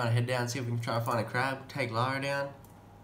to head down see if we can try to find a crab, take Lara down.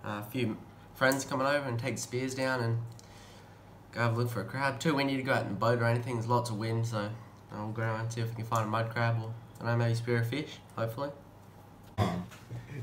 Uh, a few friends coming over and take spears down and go have a look for a crab. Too windy to go out in the boat or anything, there's lots of wind, so we'll go around and see if we can find a mud crab or, I don't know, maybe spear a fish, hopefully.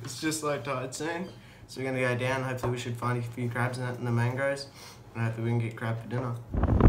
It's just low tide soon, so we're going to go down. Hopefully we should find a few crabs in the mangroves and hopefully we can get crab for dinner.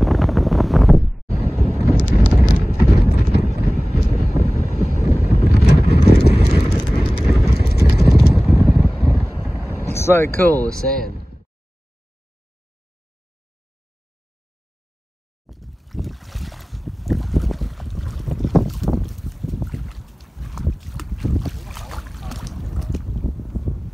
So cool, the sand.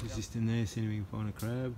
She's just in there seeing if we can find a crab.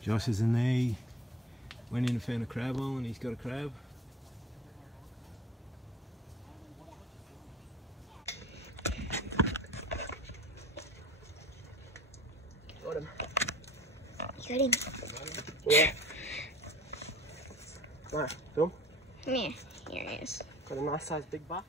Josh is in there. He went in and found a crab hole and he's got a crab. Got him. You got him. Yeah. Right, film. Come here. Here he is. Got a nice sized big buck.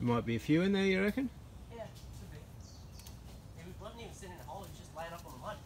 Might be a few in there, you reckon? Yeah, should be. He wasn't even sitting in a hole, he was just laying up on the mud.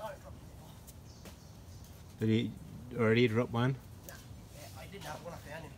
Oh, it probably did. Did he already drop one? Yeah, I did not when I found him.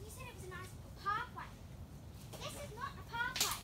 You said it was a nice parkway. This is not a parkway.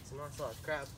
It's a nice sized crab.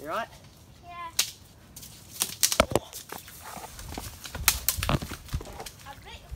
You right? Yeah. I bet your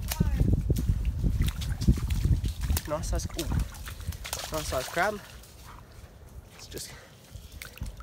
phone. Nice sized, ooh, nice sized crab. It's just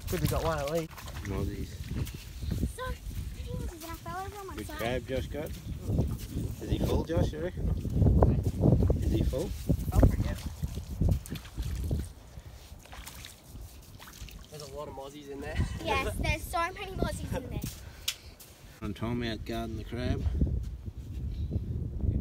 good we got one at least. Mozzies. So, he was and I fell over on my Good side. crab Josh got. Is he full, Josh, you reckon? Is he full? I'll forget. There's a lot of mozzies in there. Yes, there's so many mozzies in there. On Tom out guarding the crab.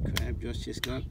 Good crab Josh just got.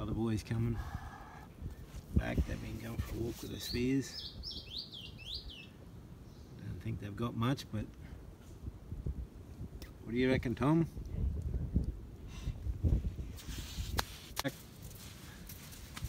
Other boys coming back. They've been going for a walk with their spears. Don't think they've got much, but what do you reckon, Tom?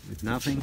With nothing.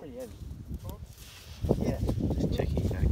Pretty heavy. Yeah. Just checking back.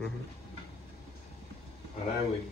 Mhm. I know we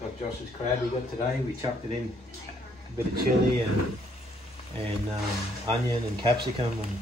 got Josh's crab we got today. We chucked it in a bit of chili and and um, onion and capsicum and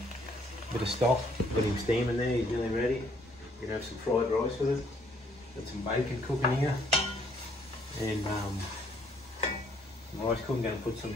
a bit of stock. Got steam in there. He's nearly ready. We're gonna have some fried rice with it. Got some bacon cooking here and um, some rice cooking. Gonna put some,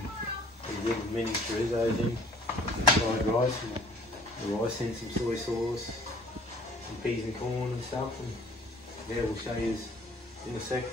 some little mini chorizos in. Fried rice and the rice in some soy sauce, some peas and corn and stuff. And yeah, we'll show you in a sec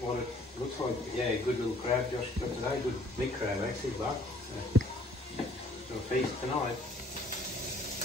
what it looks like. Yeah, good little crab Josh got today. Good big crab actually, but So, got a feast tonight.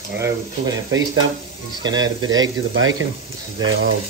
Alright, we're cooking our feast up. We're just going to add a bit of egg to the bacon. This is our old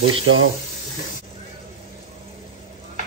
bush style.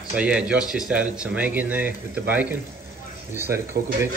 So yeah, Josh just added some egg in there with the bacon. Just let it cook a bit.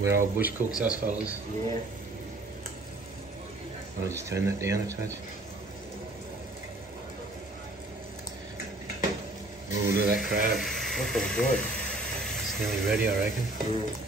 We're all bush cooks, us fellas. Yeah. I'll just turn that down a touch. Oh, look at that crab. That feels good. It's nearly ready, I reckon. Mm.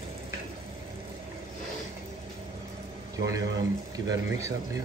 Do you want to um, give that a mix up now?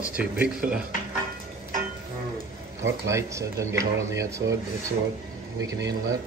Pot's too big for the Mm. hot plate, so it doesn't get hot on the outside, but it's alright. We can handle that.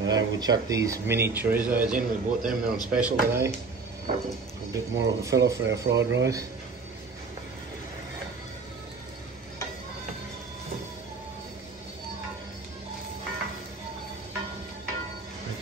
Uh, We chuck these mini chorizos in. We bought them. They're on special today. A bit more of a filler for our fried rice.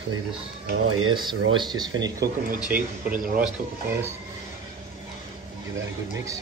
This. Oh yes, the rice just finished cooking. We cheat and put in the rice cooker first. Give that a good mix.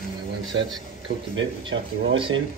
And once that's cooked a bit, we chuck the rice in.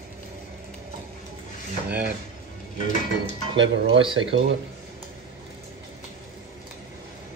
And that beautiful, clever rice they call it.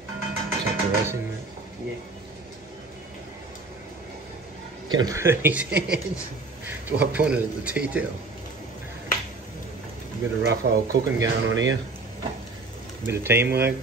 Chuck the rice in there. Yeah. Gonna burn his hands. Do I point it at the tea towel? A bit of rough old cooking going on here. Bit of teamwork.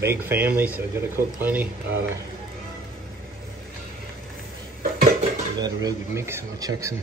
Big family, so we've got to cook plenty. Righto. That a real good mix. I'm gonna chuck some,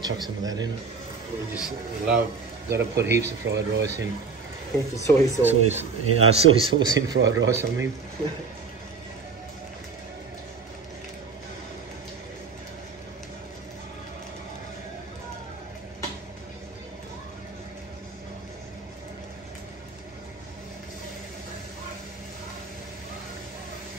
chuck some of that in. We just love. Got to put heaps of fried rice in. the soy sauce. Soy, yeah, soy sauce in fried rice. I mean.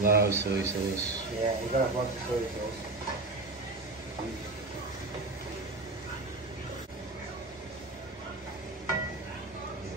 Love soy sauce. Yeah, you gotta have lots of soy sauce.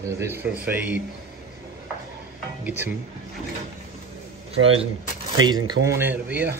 Now this for a feed. Get some frozen peas and corn out of here.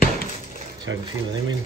Chuck a few of them in.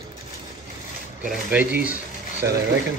Got our veggies, so they reckon.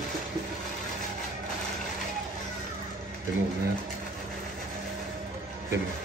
bit more than that. Bit more.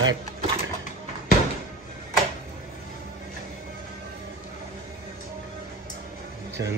Turn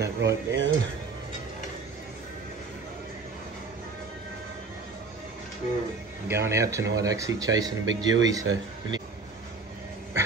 that right down. I'm going out tonight actually chasing a big Dewey, so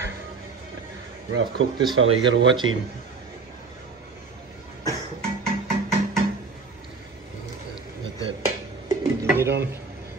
rough cook this fella, you gotta watch him. Let that the lid on.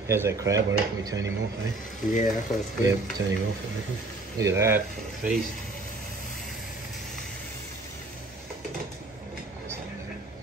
How's that crab? I reckon we turn him off, eh? Yeah, that's what it's Yeah, good. turn him off, I reckon. Look at that for a feast.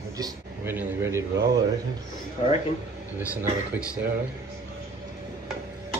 We're just we're nearly ready to roll, I reckon. I reckon. Give us another quick stir. Eh?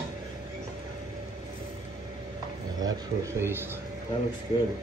Now that for a feast. That looks good.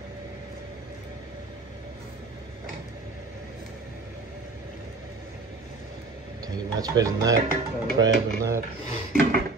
Much better than that. Crab and that.